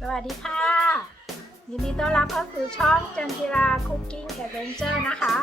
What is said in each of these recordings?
สวัสดีค่ะ ยินดีต้อนรับเข้าสู่ช่องจันจิราคุกกิ้งแอดเวนเจอร์นะคะ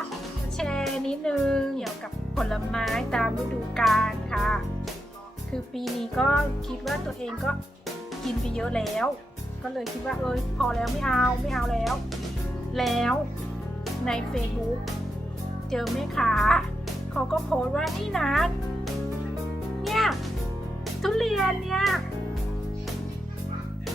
แชร์นิดนึงเกี่ยวกับผลไม้ตามฤดูกาลค่ะ คือปีนี้ก็คิดว่าตัวเองก็กินไปเยอะแล้ว ก็เลยคิดว่าเออพอแล้วไม่เอาไม่เอาแล้ว แล้วใน Facebook เจอแม่ค้าเขาก็โพสต์ว่านี่นะเนี่ยทุเรียนเนี่ย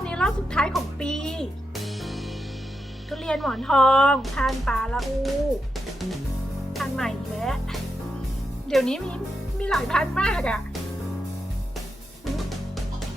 อบนี้รอบสุดท้ายของปี ทุเรียนหมอนทองพันปลาละอูพันใหม่อีกแล้วเดี๋ยวนี้มีมีหลายพันมากอะ่ะ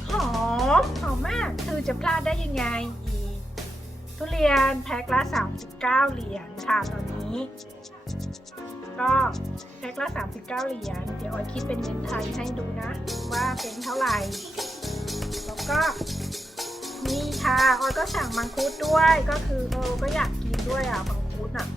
หอมหอมมากคือจะพลาดได้ยังไงอีกทุเรียนแพ็คละ 39 เหรียญค่ะตอนนี้ ก็แพ็คละ 39 เหรียญเดี๋ยวออยคิดเป็นเงินไทยให้ดูนะ ว่าเป็นเท่าไหร่ แล้วก็ มีค่ะออยก็สั่งมังคุดด้วยก็คือเออก็อยากกินด้วยอะมังคุดอะ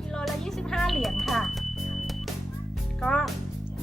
กิโลละ25 เหรียญค่ะ ก็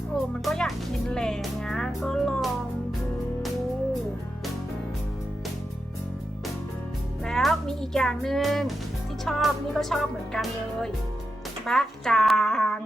โอ้มันก็อยากกินแหละนะก็ลองดูแล้วมีอีกอย่างหนึ่งที่ชอบนี่ก็ชอบเหมือนกันเลยบะจาง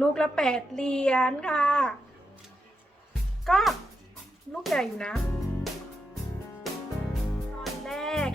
ลูกละแปดเหรียญค่ะ ก็ลูกใหญ่อยู่นะ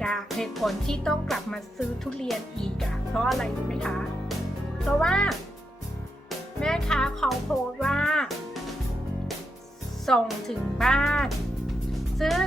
แรกเหตุผลที่ต้องกลับมาซื้อทุเรียนอีกอะเพราะอะไรรู้ไหมคะ เพราะว่า แม่ค้าเขาโพสต์ว่า ส่งถึงบ้าน ซึ่ง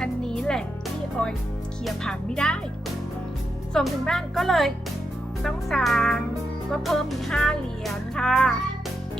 อันนี้แหละที่ออยเคลียร์ผ่านไม่ได้ ส่งถึงบ้านก็เลยต้องสั่งก็เพิ่มอีกห้าเหรียญค่ะ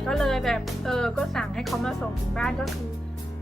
ก็เลยแบบเออก็สั่งให้เขามาส่งถึงบ้านก็คือ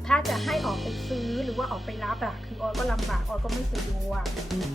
ถ้าจะให้ออกไปซื้อหรือว่าออกไปรับอะคือออยก็ลำบากออยก็ไม่สะดวก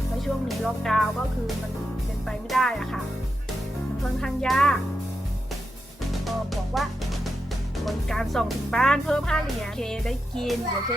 ในช่วงนี้ล็อกดาวน์ก็คือมันเป็นไปไม่ได้อะค่ะ มันค่อนข้างยากก็บอกว่าบริการส่งถึงบ้านเพิ่มห้าเหรียญเคได้กินเดี๋ยวจะ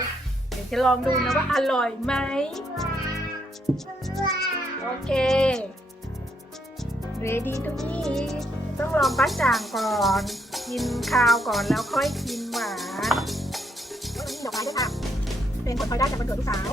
เดี๋ยวจะลองดูนะว่าอร่อยไหมโอเค ready to eat ต้องลองป้าจ่างก่อน กินข้าวก่อนแล้วค่อยกินหวาน ดอกไม้ด้วยค่ะ เป็นผลพลอยได้จากวันเกิดลูกสาว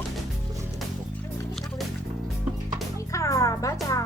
นี่ค่ะบ้าจ่าง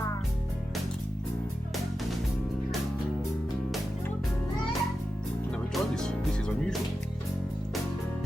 Never tried this. This is unusual.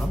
Huh?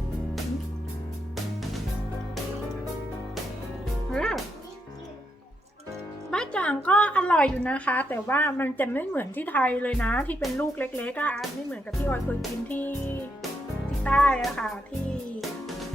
อืมบ้าจ่างก็อร่อยอยู่นะคะ แต่ว่ามันจะไม่เหมือนที่ไทยเลยนะ ที่เป็นลูกเล็กๆอะไม่เหมือนกับที่ออยเคยกินที่ ที่ใต้อะค่ะที่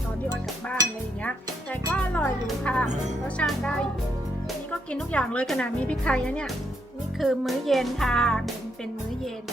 ตอนที่ออยกลับบ้านอะไรอย่างเงี้ย แต่ก็อร่อยอยู่ค่ะรสชาติได้อยู่นี่ก็กินทุกอย่างเลยขนาดมีพริกไทยนะเนี่ยนี่คือมื้อเย็นค่ะเป็นเป็นมื้อเย็น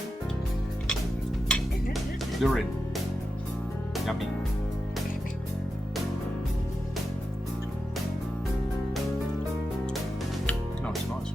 Durian. Yummy. No, it's nice.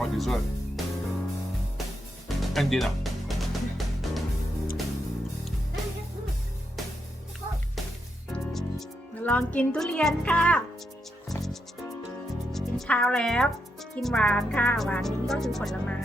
Nice. My dessert. And dinner. มาลองกินทุเรียนค่ะ กินเช้าแล้ว กินหวานค่ะ หวานนี้ก็คือผลไม้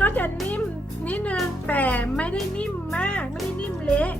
ก็จะนิ่มนิดนึงแต่ไม่ได้นิ่มมากไม่ได้นิ่มเละ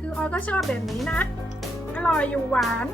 คือออยก็ชอบแบบนี้นะ อร่อยอยู่หวาน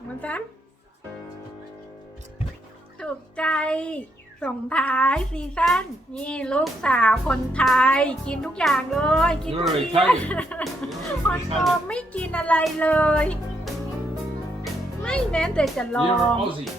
เหมือนกันถูกใจส่งท้ายซีซั่นนี่ลูกสาวคนไทย กินทุกอย่างเลย กินทุ You're เรียน Italian. คนโตไม่กินอะไรเลย ไม่แม้แต่จะลอ You're ง Aussie.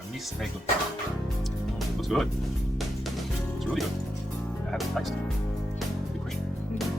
I miss bacon. Looks good. It's really good. I have to taste it. Good question. Mm.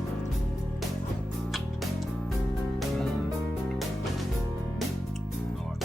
Nice.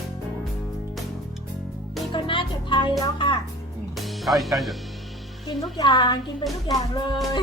นี่ก็น่าจะไทยแล้วค่ะ Mm. Thai, kind of. กินทุกอย่างกินไปทุกอย่างเลย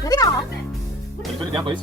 ไม่ได้หรอ Can you put it down, please?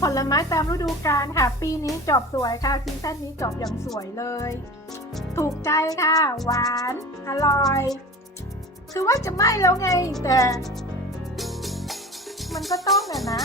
ผลไม้ตามฤดูกาลค่ะ ปีนี้จบสวยค่ะซีซั่นนี้จบอย่างสวยเลย ถูกใจค่ะ หวาน อร่อย คือว่าจะไม่แล้วไง แต่ มันก็ต้องอะนะ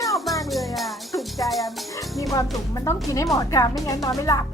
ชอบมากเลยอะ ถูกใจอะ มีความสุขมันต้องกินให้หมดค่ะไม่งั้นนอนไม่หลับ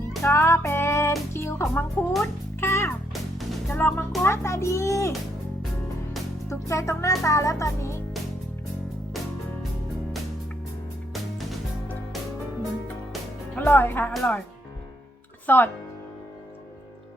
นี่ก็เป็นคิวของมังคุดค่ะ จะลองมังคุดตาดีถูกใจตรงหน้าตาแล้วตอนนี้ ร่อยค่ะ อร่อย สด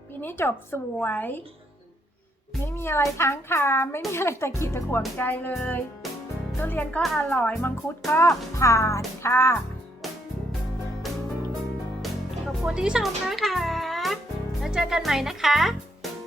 ปีนี้จบสวย ไม่มีอะไรค้างคาไม่มีอะไรตะขิดตะขวงใจเลยทุเรียนก็อร่อย มังคุดก็ผ่านค่ะ ขอบคุณที่ชมนะคะ แล้วเจอกันใหม่นะคะ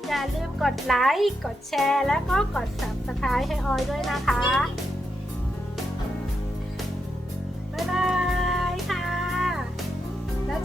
อย่าลืมกดไลค์ กดแชร์ แล้วก็กด subscribe ให้ออยด้วยนะคะ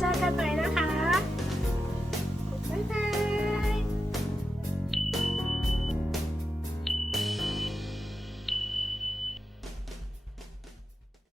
จอกันใหม่นะคะ